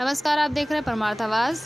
नमस्कार, आप देख रहे हैं परमार्थ आवाज़।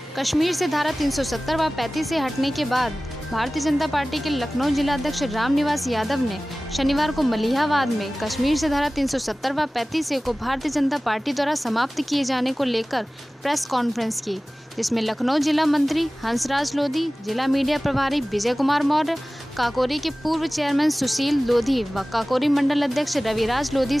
कश्मीर से धारा 370 व 35 से हटने के बाद भारतीय जनता पार्टी के लखनऊ जिला अध्यक्ष रामनिवास यादव ने शनिवार को मलिहाबाद में कश्मीर से धारा 370 व 35 को भारतीय जनता पार्टी द्वारा समाप्त किए जाने को लेकर प्रेस कॉन्फ्रेंस की, जिसमें लखनऊ जिला मंत्री हंसराज लोधी, जिला मीडिया प्रभारी विजय कुमार मौर्य, काकोरी के पूर्व चेयरमैन सुशील लोधी व काकोरी मंडल अध्यक्ष रविराज लोधी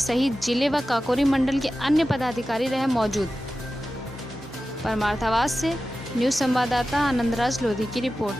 सहित ज़िले व काकोरी मंडल के अन्य पदाधिकारी रहे मौजूद। परमार्थावास से न्यूज़ संवाददाता आनंदराज लोधी की रिपोर्ट।